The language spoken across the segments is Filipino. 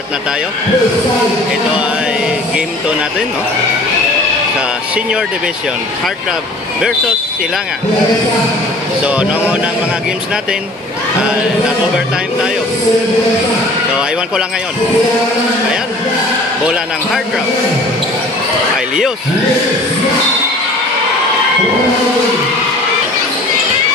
Start na tayo. Ito ay game 2 natin, no? Sa Senior Division, Heartthrob versus Silanga. So, noong unang mga games natin, uh, nag-overtime tayo. So, aywan ko lang ngayon. Ayan, bola ng Heartthrob. Ay Lios.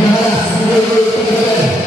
Wow!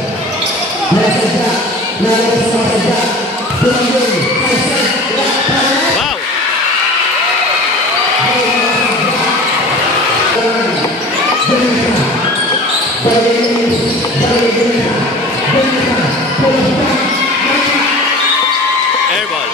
Air ball.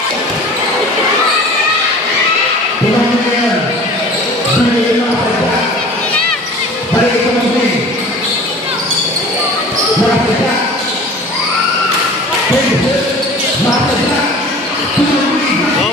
Oh,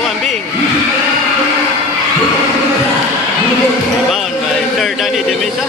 Wambing. Rebound by Sir Danny Demisa.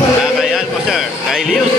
Ah, kay Alcocer. Kay Lius.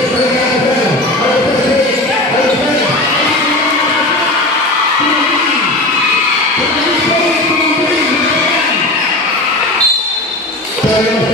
Sir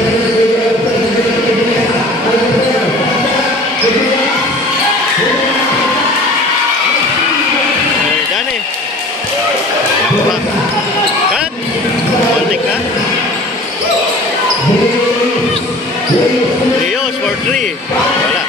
three. Wala.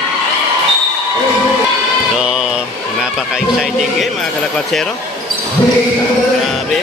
So, napaka-exciting game mga kalakwatsero. Grabe.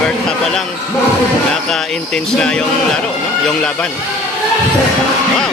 First half pa lang, naka-intense na yung laro, no? yung laban. Wow!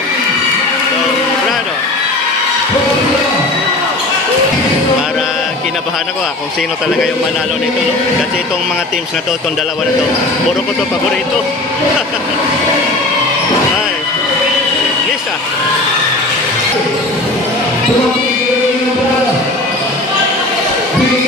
Sombrado. Para kinabahan ako ah, kung sino talaga yung manalo nito. No? Kasi itong mga teams na to, itong dalawa na to, puro ko to paborito.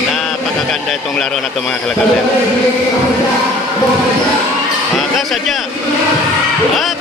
Napakaganda itong laro na to mga kalakasan. Maka saja. Up.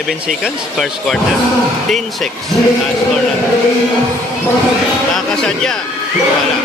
7 seconds, first quarter. 10-6, uh, score lang. Nakakasadya, wala.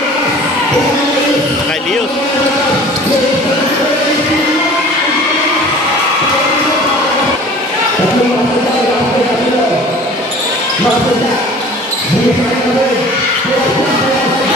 Nakalius.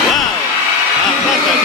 Wow! Nakakasad.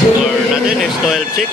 Score na din is 12-6.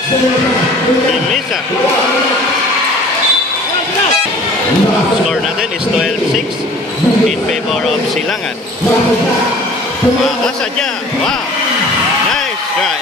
Remisa. Score natin is 12-6 in favor of Silangan. Makasadya. Wow. Nice try.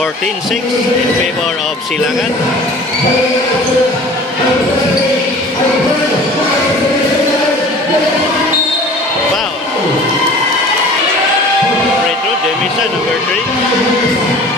14-6 in favor of Silangan. Wow. Retro Demisa number 3.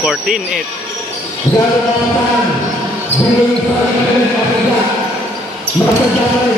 Fourteen eight. Demisa.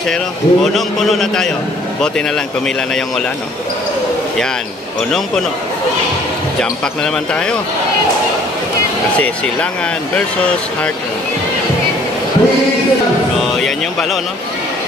Mga kalakotsero, punong-puno na tayo. Buti na lang, tumila na yung ulan. No? Yan, punong-puno. Jumpak na naman tayo. Kasi Silangan versus Heart. So, yan yung balo, no?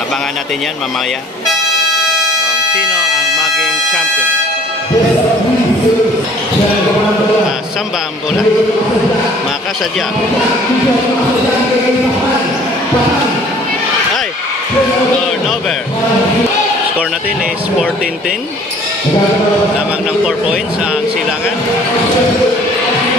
Abangan natin yan mamaya. Kung sino ang maging champion. Ah, samba ang bola. Makasadya. Ay! Turnover. Score natin is 14-10. Lamang ng 4 points ang silangan.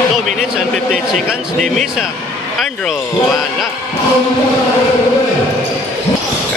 2 minutes and 58 seconds. Demisa. Andro. Wala.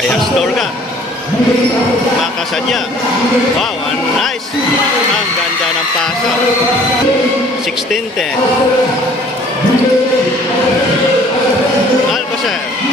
Kaya Storga. Makasadya. Wow, ang nice. Ang ganda ng pasa. 16-10. Alcocer.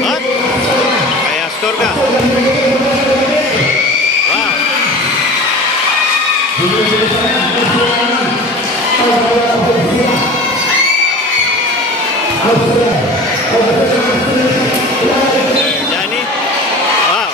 At kay Astorga. Wow. Danny. Wow.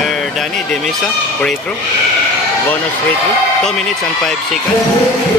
Er, Danny Demisa, free throw. Bonus free throw. 2 minutes and 5 seconds.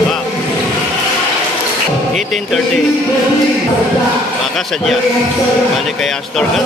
Wow. 18-30. Makasadya. Balik kay Astorga.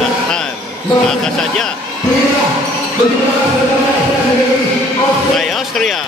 Ahan. Makasadya. Kay Austria.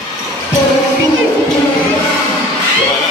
Wala.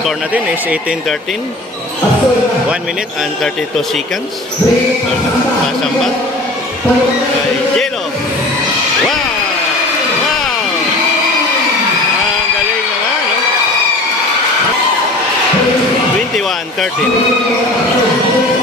Score natin is 18-13. 1 minute and 32 seconds. Pasambak. Kay Jelo. Wow! Wow! Ang galing naman, no? 21-13.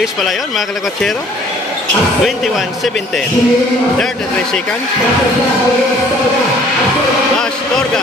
Ringlish pala yun, mga kalakotsero. 21-17. 33 seconds. Astorga.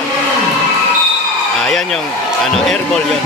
Ayan yung ano, airball yun.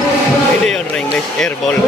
Hindi yun Ringlish, airball.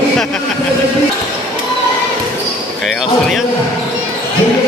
Kay Austria.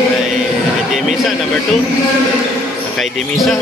Kay Demisa, number 2. Kay Demisa.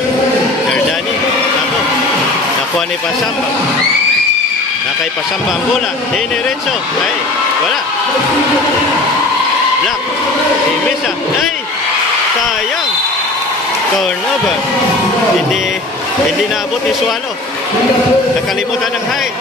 Jordani. Ako. Nakuha ni Pasamba. Nakay Pasamba bola. Dini Renzo. Ay, wala. Black. Demisa. Ay, sayang. Turnover. Hindi hindi naabot ni Sualo. Nakalimutan ng height.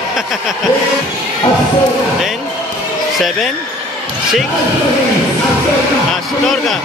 10, 7, 6, Astorga.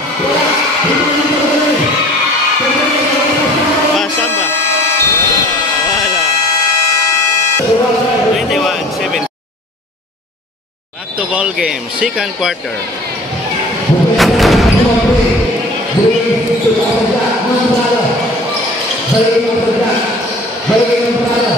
To ball game, second quarter.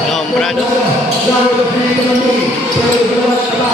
Nombrado.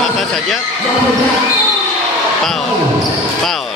Maka saja. Foul. Foul.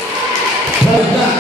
Sualo.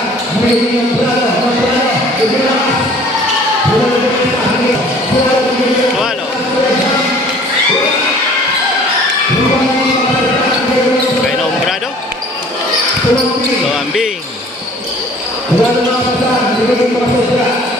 Loambing.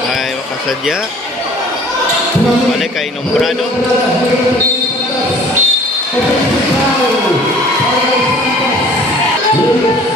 Ay, makasadya. Balik kay Nombrado.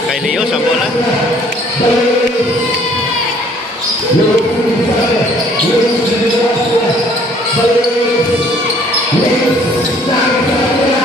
Kay Leo sa bola. Three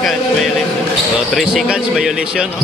seconds violation. So, three seconds violation. No?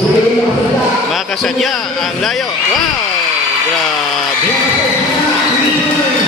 Makasadya ang layo. Wow! Grabe.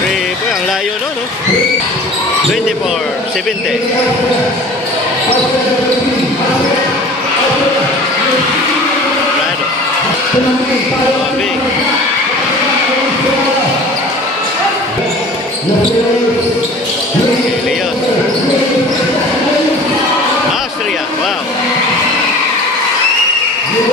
Grabe, ang layo no, no? 24, 70. Claro. Grabe.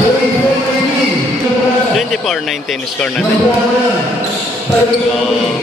24-19 score natin. So,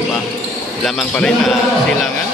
ba, lamang pa rin na silangan.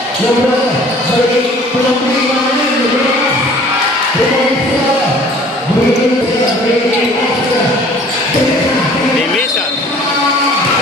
Dimisa.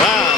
Wow.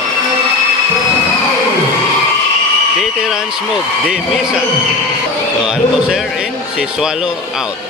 Deterrence move. Dimisa. So, Alcocer in si Swallow out.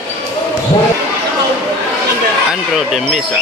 Andro Demisa.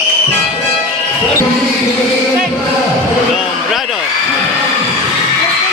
Lombrado.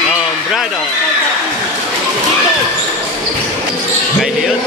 Lombrado. Kay Dios.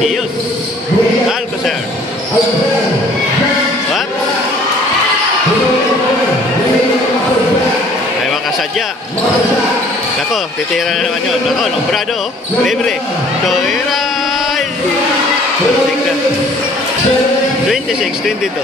Dios. Alcocer. What? Ay makasadya. Nako, titira na naman yun. Nako, Lombrado. oh. Libre. Toira. 26, 22.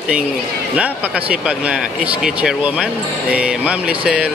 Ating napakasipag na iski chairwoman, eh, Ma'am Lisel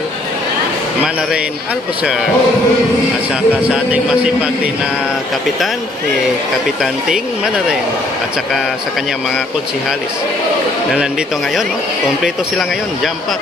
Manaren Alcocer. At saka sa ating masipag din na kapitan, si Kapitan Ting Manaren. At saka sa kanyang mga konsihalis na nandito ngayon. No? Kompleto sila ngayon, jump pack.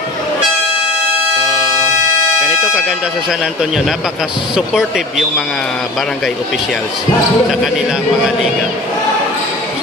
So, kaganda sa San Antonio, napaka-supportive yung mga barangay officials sa kanilang mga liga.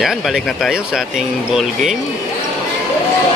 Yan, balik na tayo sa ating ball game.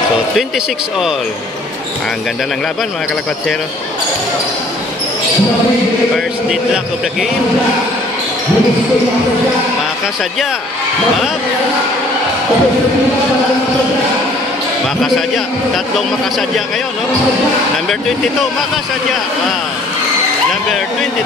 So, 26 all. Ang ganda ng laban, mga kalakwatsero. First deadlock of the game. Makasadya. Up. Makasadya. Tatlong makasadya ngayon, no? Number 22, makasadya. Wow. Number 22.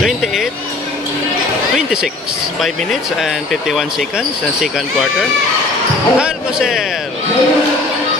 28. 26. 5 minutes and 51 seconds and second quarter. Alcocer.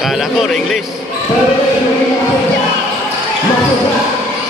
Kala ko, English.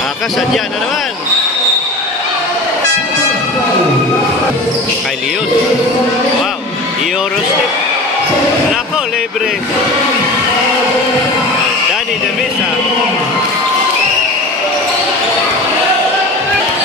Akasadya na ano naman. Kay Wow. Eurostep. Nako, libre. Danny de Mesa.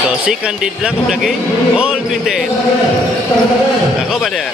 So, second did lang lagi. All 28. Nako ba na?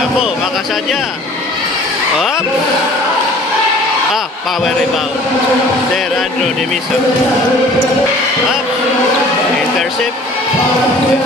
Nako, makasadya. Nako. Up. Ah, power rebound. Sir Andrew Demisa. Up. Intercept.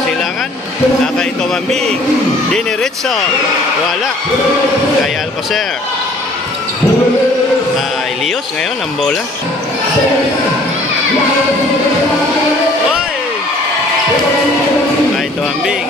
Silangan. Nakay Tumambig. Diniritso. Wala. Kay Alcocer. Kay Lios ngayon ang bola. Oy! Kay Tumambig.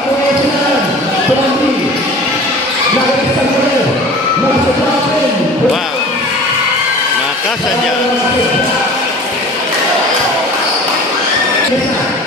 Wow. Makasadya.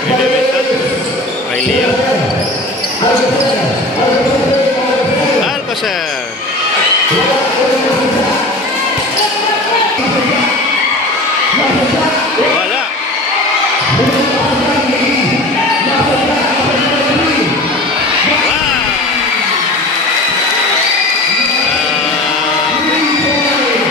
Pinibisa. Kay Leo. Alcocer.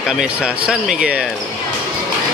Naman kami sa San Miguel.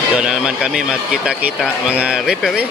Doon na naman kami magkita-kita mga referee.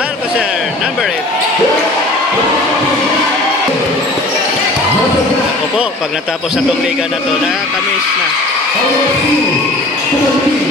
Alcocer, number 8. Ako po, pag natapos ang liga na to, nakakamiss na.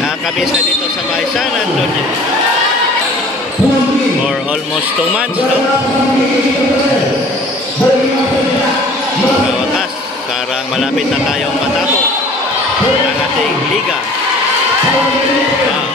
Nakakamiss na dito sa may San Antonio. For almost two months, no? Parang malapit na tayong matapos ang ating liga. Wow.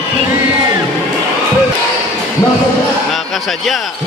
Nakasadya.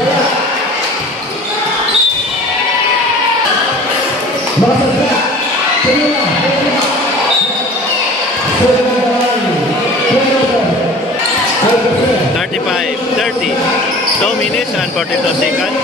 Thirty-five, thirty. Two minutes and forty-two seconds.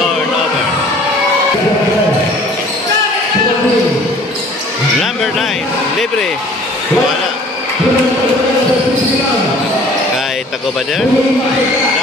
Turnover. Number nine, libre. Wala. Kay Tagobader.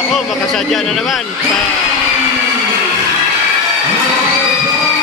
Ako, makasadya na naman. Sa...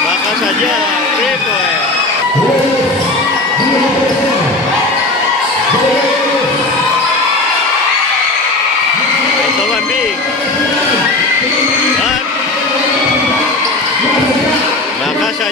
Makasadya. Triple.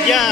Makasadya.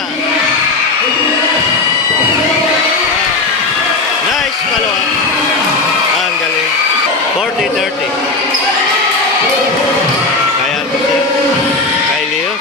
Nice follow-up. Ang galing. 40-30. Kaya Alcocer. Kay Leo.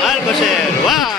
Alcocer. Wow!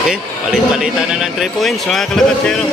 Okay, palit-palitan na ng 3 points mga kalakatsero.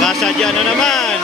Makasadya na naman.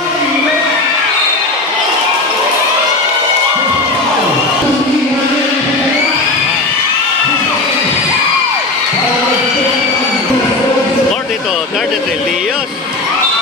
Forty-two, thirty-three, Leos,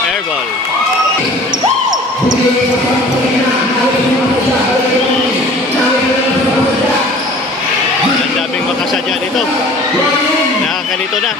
airball. Ang daming makasadya dito. Nakakalito na.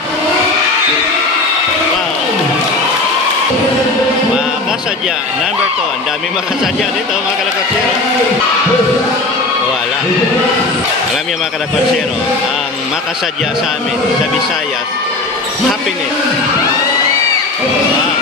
Wow. Makasadya, number 2. Ang daming makasadya dito, mga kalakatsero. Wala. Alam niyo mga kalakatsero, ang makasadya sa amin, sa Visayas, happiness. Wow.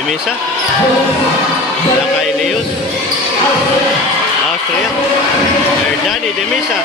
de Mesa, Blanca Elius, Austria, Hernani de Mesa,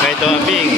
Kaito Abing,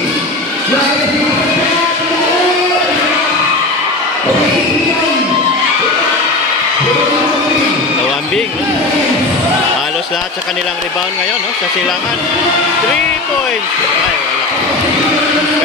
Tawambing, Tawambing, Halos lahat sa kanilang rebound ngayon, no? Sa silangan. 3 points. Ay, wala.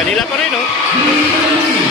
Kanila pa rin, no?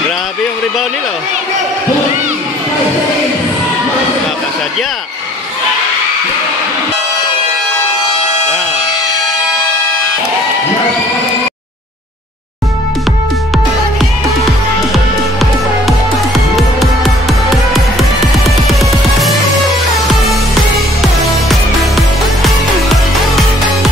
Grabe yung rebound nila, oh. Nakasadya.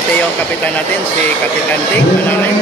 Pati yung kapitan natin, si Kapitan Ting Manalay.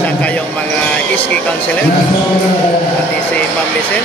Saka yung mga iski counselor. Pati si Ma'am Lisel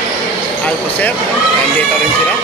Alcocer. Nandito rin sila.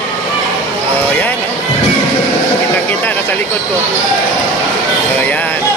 So, yan. oh. Kita-kita, nasa likod ko. So, yan.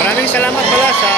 Maraming salamat pala sa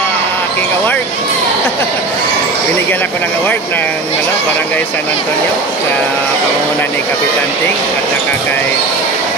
aking award. Binigyan ako ng award ng ano, Barangay San Antonio sa pangunguna ni Kapitan Ting at saka kay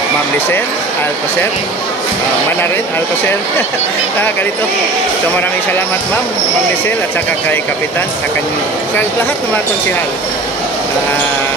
Ma'am Lisel Alcocer. Uh, Manarin Alcocer. Nakakalito. So maraming salamat Ma'am, Ma'am Lisel at saka kay Kapitan sa, kany- sa lahat ng mga konsihal. Ah,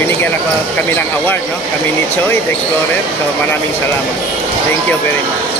binigyan ako kami ng award, no? Kami ni Choi, the Explorer. So maraming salamat. Thank you very much.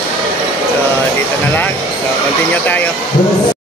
So dito na lang. So continue tayo.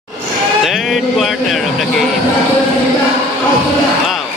Third quarter of the game. Wow.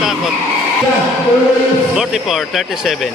takot. 44, 37.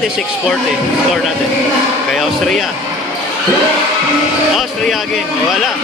46-40 score natin. Kay Austria. Austria again. Wala.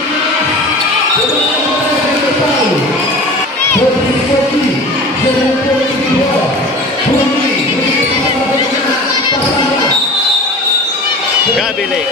Gabi Lake.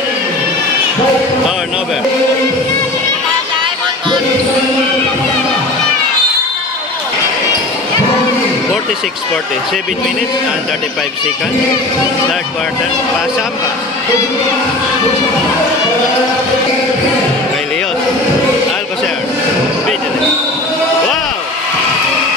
Turnover. Forty-six, forty. Seven minutes and thirty-five seconds. Third quarter. Pasamba. Kay Leos. Alcocer. Vigilance. Wow!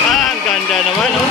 Ang ganda naman, oh.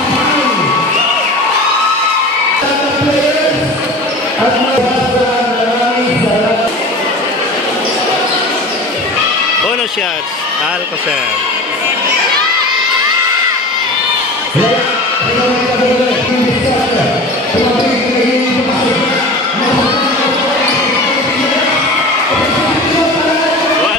Bonus shots. Alcocer.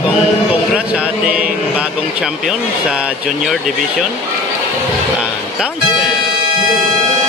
Kong congrats sa ating bagong champion sa junior division, ang Townsville.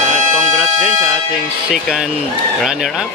At congrats din sa ating second runner-up,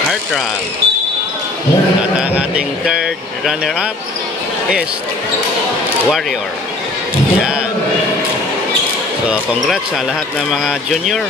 Hartrap. At ang ating third runner-up is Warrior. Yan. So, congrats sa lahat ng mga junior.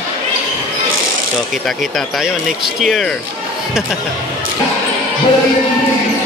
So, kita-kita tayo next year.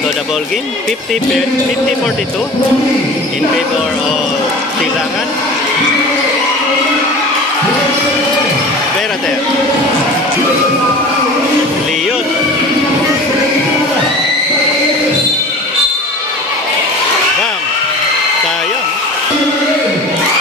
To the ball game. 50 50-42 in favor of Silangan. Perate. Leon. Bam. Sayang.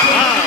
Wow.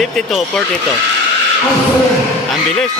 52-42. Ang bilis.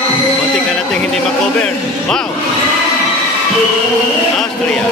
Muntik na natin hindi makover. Wow! Austria.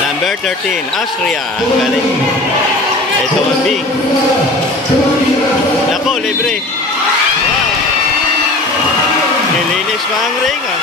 Number 13, Austria. Ang galing. Ito ang big. Nako, libre. Wow! Nilinis pa ang ring ah.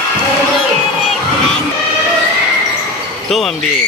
Ito ang big.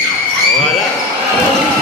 Wala. Ay,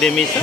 demisa.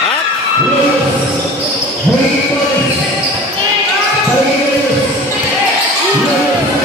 At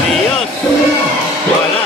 Dios. Wala.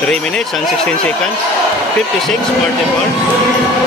3 minutes and 16 seconds. 56, 44.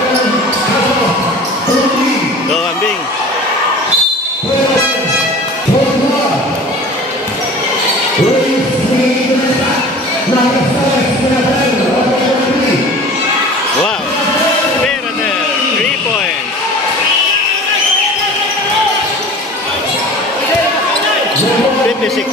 46,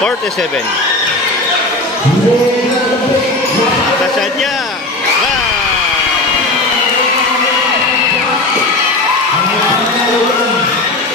47. Kasadya.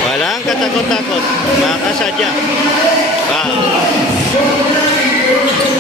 Walang katakot-takot. Makasadya. Wow. Ah.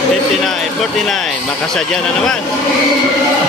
59, 49. Makasadya na naman.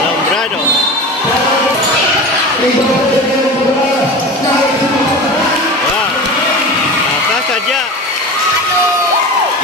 Lombrado. Lombrado.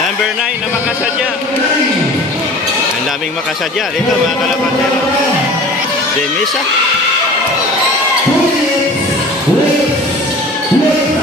Number 9 na makasadya. Ang daming makasadya. Dito mga kalapatero. Demisa.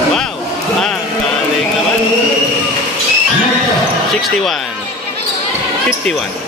Wow. Ang galing naman. 61. 51.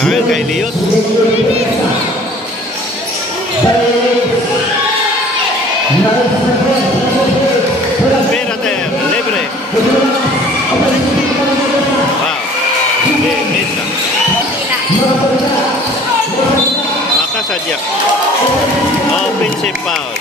Ang kay Liot. Espérate, libre. Wow. Demisa. Maka saja. Offensive foul.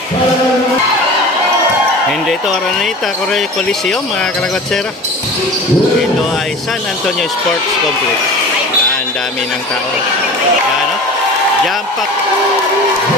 Hindi ito Araneta Corre- Coliseum, mga kalagwatsera. Ito ay San Antonio Sports Complex. Ang dami ng tao. Ano? Jump pack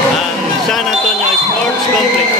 ang San Antonio Sports Complex.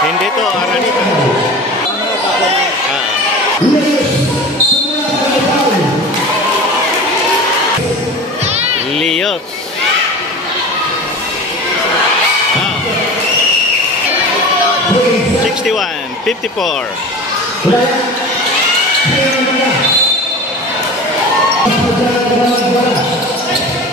Hindi ito Araneta. Ah. Leos. Wow. 61, 54.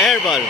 Air ball.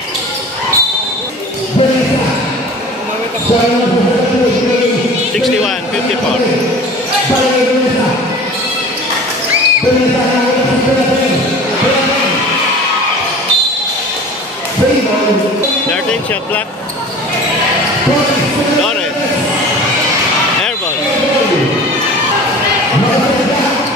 Sixty-one, fifty-four. Thirteen.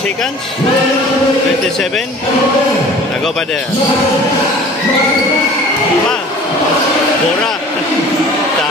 Twenty-eight seconds. Twenty-seven. Nago pa there. Pa. Mura. Ta.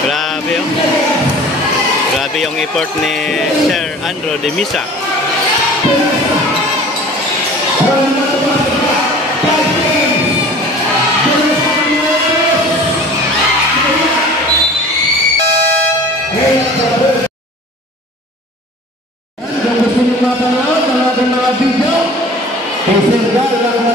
Grabe yung Grabe yung effort ni Sir Andrew de Misa.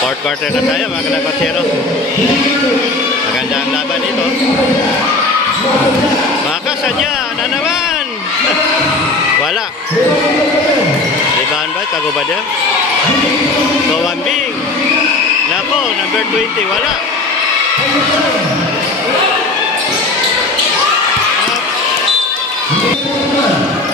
Fourth quarter na tayo mga kalakotsero. Maganda ang laban ito. Baka sadya na naman. Wala. Rebound ba? Tago ba dyan? Kawambing. Nako, number 20. Wala.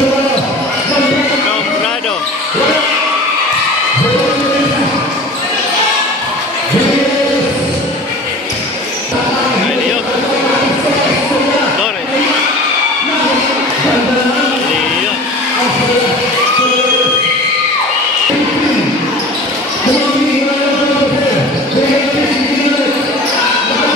Nombrado.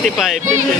65, 59.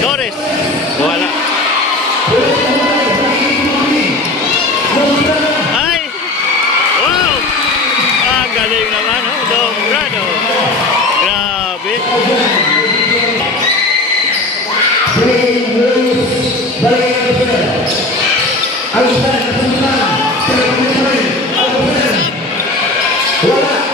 Torres.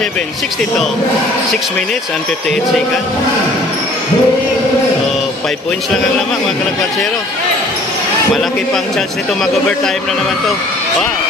57, 62, 6 minutes and 58 seconds. So, 5 points lang ang lamang mga kalagpatsero. Malaki pang chance nito mag-overtime na naman to. Wow!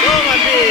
Go, Mabi!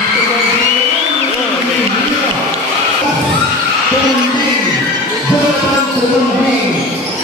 Go, Mabi!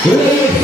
Baka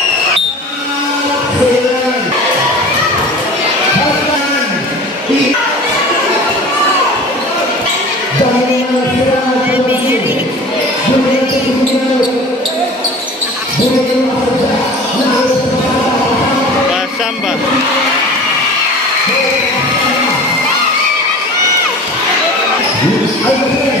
Samba.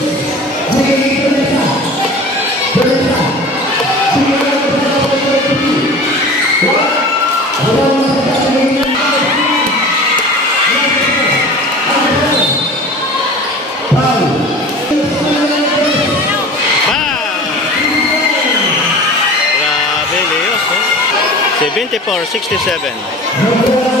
For 67.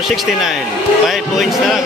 Seventy-four, sixty-nine. Five points na lang.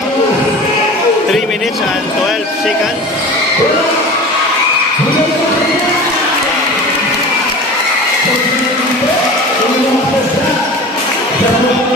Three minutes and 12 seconds.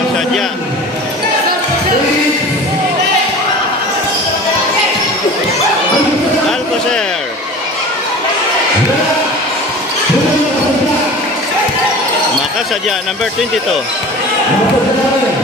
Saja. Alcocer. Maka saja number 22.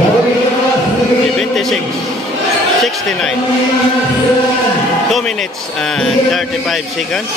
26 69 2 minutes and uh, 35 seconds.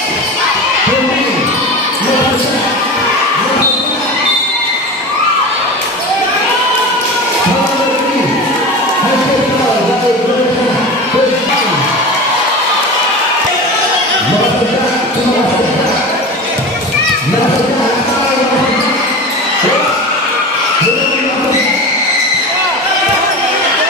Come on.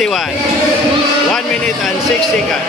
21. 1 minute and 6 seconds.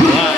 Wow.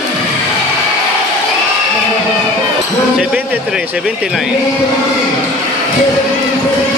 73, 79.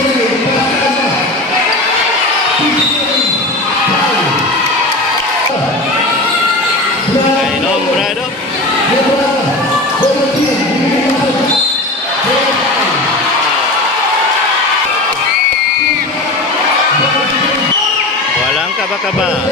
Kaba-kaba.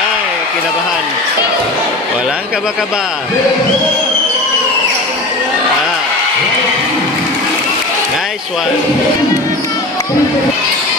Ay, kinabahan. Walang kaba-kaba. Ah. Nice one.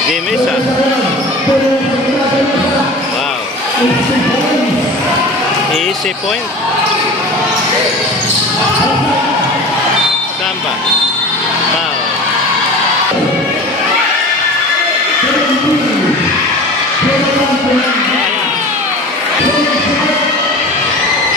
Di misa. Wow. Easy point. Samba.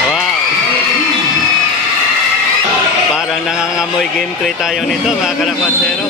Wow. Parang nangangamoy game 3 tayo nito mga kalakwatsero.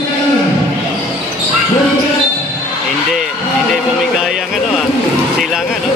Hindi, hindi bumigay ang ano ah. Sila nga no.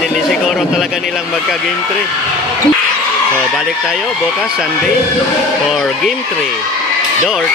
Hindi siguro talaga nilang magka game 3. So balik tayo bukas Sunday for game 3. Do or.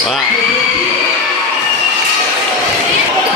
Wow.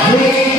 Amen.